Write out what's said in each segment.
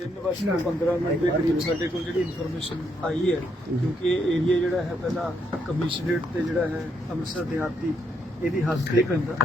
ਤਿੰਨ ਵਜੇ ਤੋਂ 15 ਮਿੰਟ ਦੇ ਕਰੀਬ ਸਾਡੇ ਕੋਲ ਜਿਹੜੀ ਇਨਫੋਰਮੇਸ਼ਨ ਆਈ ਹੈ ਕਿਉਂਕਿ ਇਹ ਏਰੀਆ ਜਿਹੜਾ ਹੈ ਪਹਿਲਾਂ ਕਮਿਸ਼ਨਰੇਟ ਤੇ ਜਿਹੜਾ ਹੈ ਅੰਮ੍ਰਿਤਸਰ ਦਿਹਾਤੀ ਇਹਦੀ ਹਸਤੇ ਪੈਂਦਾ।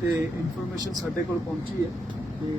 ਤੇ ਇਨਫੋਰਮੇਸ਼ਨ ਸਾਡੇ ਕੋਲ ਪਹੁੰਚੀ ਹੈ ਤੇ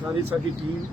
ਸਾਰੀ ਸਾਡੀ ਟੀਮ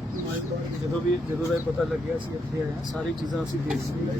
ਜਦੋਂ ਵੀ ਜਦੋਂ ਦਾ ਪਤਾ ਲੱਗਿਆ ਸੀ ਇੱਥੇ ਹਾਂ ਸਾਰੀ ਚੀਜ਼ਾਂ ਅਸੀਂ ਦੇਖ ਲਈ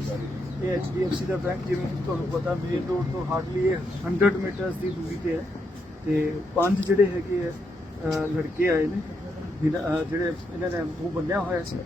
ਇਹ ਐਚਡੀਐਫਸੀ ਦਾ ਬੈਂਕ ਜਿਵੇਂ ਕਿ ਤੁਹਾਨੂੰ ਪਤਾ ਮੇਨ ਰੋਡ ਤੋਂ ਹਾਰਡਲੀ ਇਹ 100 ਮੀਟਰਸ ਦੀ ਦੂਰੀ ਤੇ ਹੈ। ਤੇ ਪੰਜ ਜਿਹੜੇ ਹੈਗੇ ਆ ਲੜਕੇ ਆਏ ਨੇ। ਜਿਹੜੇ ਇਹਨਾਂ ਨੇ ਮੂੰਹ ਬੰਨਿਆ ਹੋਇਆ ਸੀ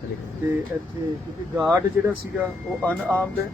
ਤੇ ਇੱਥੇ ਕਿਉਂਕਿ ਗਾਰਡ ਜਿਹੜਾ ਸੀਗਾ ਉਹ ਅਨਆਰਮਡ ਹੈ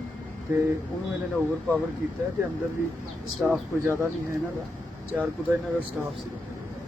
ਤੇ ਉਹਨੂੰ ਇਹਨਾਂ ਨੇ ਓਵਰਪਾਵਰ ਕੀਤਾ ਹੈ ਤੇ ਅੰਦਰ ਵੀ ਸਟਾਫ ਕੋਈ ਜ਼ਿਆਦਾ ਨਹੀਂ ਹੈ ਇਹਨਾਂ ਦਾ ਚਾਰ ਕੁ ਦਾ ਇਹਨਾਂ ਦਾ ਸਟਾਫ ਸੀ।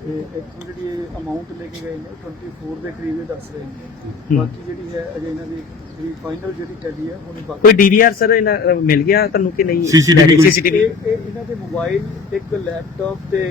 ਤੇ ਇੱਥੋਂ ਜਿਹੜੀ ਇਹ ਅਮਾਉਂਟ ਲੈ ਕੇ ਗਏ ਨੇ 24 ਦੇ ਕਰੀਬ ਇਹ ਦੱਸ ਰਹੇ ਨੇ। ਬਾਕੀ ਜਿਹੜੀ ਹੈ ਅਜੇ ਇਹਨਾਂ ਦੀ ਜਿਹੜੀ ਫਾਈਨਲ ਜਿਹੜੀ ਟੈਲੀ ਹੈ ਉਹਨੂੰ ਬਾਕੀ। ਕੋਈ ਡੀਵੀਆਰ ਸਰ ਇਹਨਾਂ ਮਿਲ ਗਿਆ ਤੁਹਾਨੂੰ ਕਿ ਨਹੀਂ? ਸੀਸੀਟੀਵੀ ਇਹ ਇਹ ਇਹਨਾਂ ਦੇ ਮੋਬਾਈਲ ਇੱਕ ਲੈਪਟਾਪ ਤੇ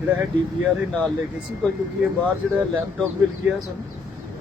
ਜਿਹੜਾ ਹੈ ਡੀਵੀਆਰ ਇਹ ਨਾਲ ਲੈ ਗਏ ਸੀ ਪਰ ਕਿਉਂਕਿ ਇਹ ਬਾਹਰ ਜਿਹੜਾ ਲੈਪਟਾਪ ਮਿਲ ਗਿਆ ਸਾਨੂੰ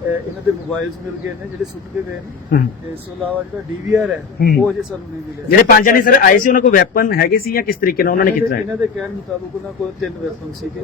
ਇਹ ਇਹਨਾਂ ਦੇ ਮੋਬਾਈਲਸ ਮਿਲ ਗਏ ਨੇ ਜਿਹੜੇ ਸੁੱਟ ਕੇ ਗਏ ਨੇ। ਤੇ ਇਸ ਤੋਂ ਇਲਾਵਾ ਜਿਹੜਾ ਡੀਵੀਆਰ ਹੈ। ਉਹ ਅਜੇ ਸਾਨੂੰ ਨਹੀਂ ਮਿਲਿਆ ਜਿਹੜੇ ਪੰਜ ਜਣੇ ਸਰ ਆਏ ਸੀ ਉਹਨਾਂ ਕੋਲ ਵੈਪਨ ਹੈਗੇ ਸੀ ਜਾਂ ਕਿਸ ਤਰੀਕੇ ਨਾਲ ਉਹਨਾਂ ਨੇ ਕੀਤਾ ਹੈ ਇਹਨਾਂ ਦੇ ਕਹਿਣ ਮੁਤਾਬਕ ਉਹਨਾਂ ਕੋਲ ਤਿੰਨ ਵੈਪਨ ਸੀਗੇ।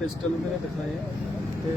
ਪਿਸਟਲ ਨੇ ਦਿਖਾਏ ਤੇ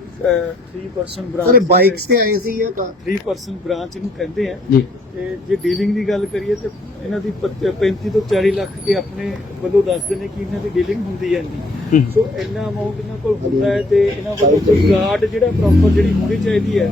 3% ਬ੍ਰਾਂਚ ਸਰ ਬਾਈਕਸ ਤੇ ਆਏ ਸੀ ਜਾਂ ਕਾਰ 3% ਬ੍ਰਾਂਚ ਨੂੰ ਕਹਿੰਦੇ ਆ। ਜੀ। ਤੇ ਜੇ ਡੀਲਿੰਗ ਦੀ ਗੱਲ ਕਰੀਏ ਤੇ ਇਹਨਾਂ ਦੀ ਪੱਚ- 35 ਤੋਂ 40 ਲੱਖ ਇਹ ਆਪਣੇ ਵੱਲੋਂ ਦੱਸਦੇ ਨੇ ਕਿ ਇਹਨਾਂ ਦੀ ਡੀਲਿੰਗ ਹੁੰਦੀ ਹੈ ਨਹੀਂ ਹਮ। ਸੋ ਇੰਨਾ ਅਮਾਉਂਟ ਇਹਨਾਂ ਕੋਲ ਹੁੰਦਾ ਹੈ ਤੇ ਇਹਨਾਂ ਵੱਲੋਂ ਕੋਈ ਗਾਰਡ ਜਿਹੜਾ ਪ੍ਰੋਪਰ ਜਿਹੜੀ ਹੋਣੀ ਚਾਹੀਦੀ ਹੈ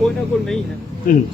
ਉਹ ਇਹਨਾਂ ਕੋਲ ਨਹੀਂ ਹੈ।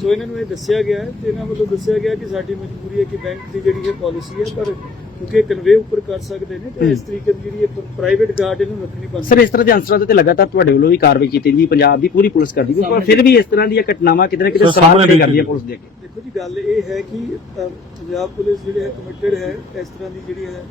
ਸੋ ਇਹਨਾਂ ਨੂੰ ਇਹ ਦੱਸਿਆ ਗਿਆ ਹੈ ਤੇ ਇਹਨਾਂ ਵੱਲੋਂ ਦੱਸਿਆ ਗਿਆ ਕਿ ਸਾਡੀ ਮਜਬੂਰੀ ਹੈ ਕਿ ਬੈਂਕ ਦੀ ਜਿਹੜੀ ਇਹ ਪਾਲਿਸੀ ਹੈ ਪਰ ਕਿਉਂਕਿ ਕਨਵੇ ਉੱਪਰ ਕਰ ਸਕਦੇ ਨੇ ਤੇ ਇਸ ਤਰੀਕੇ ਦੀ ਜਿਹੜੀ ਪ੍ਰਾਈਵੇਟ ਗਾਰਡ ਇਹਨੂੰ ਰੱਖਣੀ ਪੈਂਦੀ। ਸਰ ਇਸ ਤਰ੍ਹਾਂ ਦੇ ਅਨਸਰਾਂ ਦੇ ਤੇ ਲਗਾਤਾਰ ਤੁਹਾਡੇ ਵੱਲੋਂ ਵੀ ਕਾਰਵਾਈ ਕੀਤੀ ਜਾਂਦੀ ਪੰਜਾਬ ਦੀ ਪੂਰੀ ਪੁਲਿਸ ਕਰਦੀ ਹੈ ਪਰ ਫਿਰ ਵੀ ਇਸ ਤਰ੍ਹਾਂ ਦੀਆਂ ਘਟਨਾਵਾਂ ਕਿਤੇ ਨਾ ਕਿਤੇ ਸਵਾਲ ਸਾਹਮਣੇ ਖੜੇ ਕਰਦੀ ਹੈ ਪੁਲਿਸ ਦੇ ਅੱਗੇ। ਦੇਖੋ ਜੀ ਗੱਲ ਇਹ ਹੈ ਕਿ ਪੰਜਾਬ ਪੁਲਿਸ ਜਿਹੜੀ ਹੈ ਕਮਿਟਡ ਹੈ ਇਸ ਤਰ੍ਹਾਂ ਦੀ ਜਿਹੜੀ ਹੈ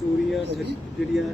ਚੋਰੀਆਂ ਜਿਹੜੀਆਂ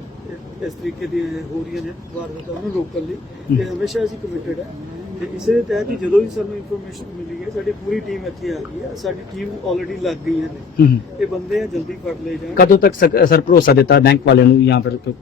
ਇਸ ਤਰੀਕੇ ਦੀਆਂ ਹੋ ਰਹੀਆਂ ਨੇ ਵਾਰਦਾਤਾਂ ਉਹਨੂੰ ਰੋਕਣ ਲਈ ਤੇ ਹਮੇਸ਼ਾ ਅਸੀਂ ਕਮਿਟਡ ਹੈ। ਤੇ ਇਸੇ ਦੇ ਤਹਿਤ ਹੀ ਜਦੋਂ ਵੀ ਸਾਨੂੰ ਇਨਫੋਰਮੇਸ਼ਨ ਮਿਲੀ ਹੈ ਸਾਡੀ ਪੂਰੀ ਟੀਮ ਇੱਥੇ ਆ ਗਈ ਹੈ। ਸਾਡੀ ਟੀਮ ਆਲਰੇਡੀ ਲੱਗ ਗਈਆਂ ਨੇ। ਹਮ। ਇਹ ਬੰਦੇ ਆ ਜਲਦੀ ਫੜ ਲਏ ਜਾਣ। ਕਦੋਂ ਤੱਕ ਸਕ- ਸਰ ਭਰੋਸਾ ਦਿੱਤਾ ਬੈਂਕ ਵਾਲਿਆਂ ਨੂੰ ਜਾਂ ਫਿਰ ਕੋਈ-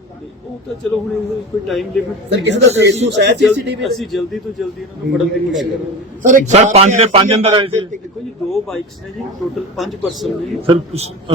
ਉਹ ਤਾਂ ਚਲੋ ਹੁਣ ਇਹ ਕੋਈ ਟਾਈਮ ਲਿਮਿਟ ਸਰ, ਕਿਸੇ ਦਾ ਸੂਸ ਹੈ। CCTV ਅਸੀਂ ਜਲਦੀ ਤੋਂ ਜਲਦੀ ਇਹਨਾਂ ਨੂੰ ਫੜਨ ਦੀ ਕੋਸ਼ਿਸ਼ ਕਰਾਂਗੇ। ਸਰ ਇੱਕ ਸਰ, ਕਾਰ ਪੰਜ ਆਏ ਪੰਜ ਅੰਦਰ ਆਏ ਸੀ। ਦੇਖੋ ਜੀ ਦੋ ਬਾਈਕਸ ਨੇ ਜੀ ਟੋਟਲ 5 ਪਰਸਨ ਨੇ ਸਰ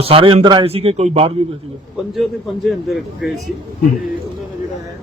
ਸਾਰੇ ਅੰਦਰ ਆਏ ਸੀ ਕਿ ਕੋਈ ਬਾਹਰ ਵੀ ਸੀ? ਪੰਜੋ ਦੇ ਪੰਜੇ ਅੰਦਰ ਗਏ ਸੀ। ਤੇ ਉਹਨਾਂ ਦਾ ਜਿਹੜਾ ਹੈ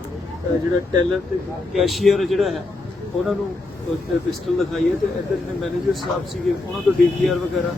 ਅਹ ਜਿਹੜਾ ਟੈਲਰ ਤੇ ਕੈਸ਼ੀਅਰ ਜਿਹੜਾ ਹੈ ਉਹਨਾਂ ਨੂੰ ਪਿਸਟਲ ਦਿਖਾਈ ਹੈ ਤੇ ਇੱਧਰ ਜਿਹੜੇ ਮੈਨੇਜਰ ਸਾਹਿਬ ਸੀਗੇ ਉਹਨਾਂ ਤੋਂ ਡੀਵੀਆਰ ਵਗੈਰਾ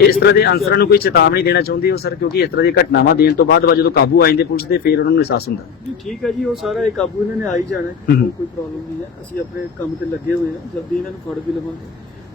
ਇਸ ਤਰ੍ਹਾਂ ਦੇ ਅਨਸਰਾਂ ਨੂੰ ਕੋਈ ਚੇਤਾਵਨੀ ਦੇਣਾ ਚਾਹੁੰਦੇ ਹੋ ਸਰ? ਕਿਉਂਕਿ ਇਸ ਤਰ੍ਹਾਂ ਦੀਆਂ ਘਟਨਾਵਾਂ ਦੇਣ ਤੋਂ ਬਾਅਦ ਜਦੋਂ ਕਾਬੂ ਆ ਜਾਂਦੇ ਪੁਲਿਸ ਦੇ ਫਿਰ ਉਹਨਾਂ ਨੂੰ ਅਹਿਸਾਸ ਹੁੰਦਾ। ਜੀ ਠੀਕ ਹੈ ਜੀ ਉਹ ਸਾਰਾ ਇਹ ਕਾਬੂ ਇਹਨਾਂ ਨੇ ਆ ਹੀ ਜਾਣਾ। ਕੋਈ ਕੋਈ ਪ੍ਰੋਬਲਮ ਨਹੀਂ ਹੈ। ਅਸੀਂ ਆਪਣੇ ਕੰਮ ਤੇ ਲੱਗੇ ਹੋਏ ਹਾਂ। ਜਲਦੀ ਇਹਨਾਂ ਨੂੰ ਫੜ ਵੀ ਲਵਾਂਗੇ।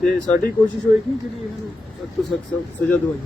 ਤੇ ਸਾਡੀ ਕੋਸ਼ਿਸ਼ ਹੋਏਗੀ ਜਿਹੜੀ ਇਹਨਾਂ ਨੂੰ ਸਖਤ ਤੋਂ ਸਖਤ ਸਜ਼ਾ ਦਵਾਈਏ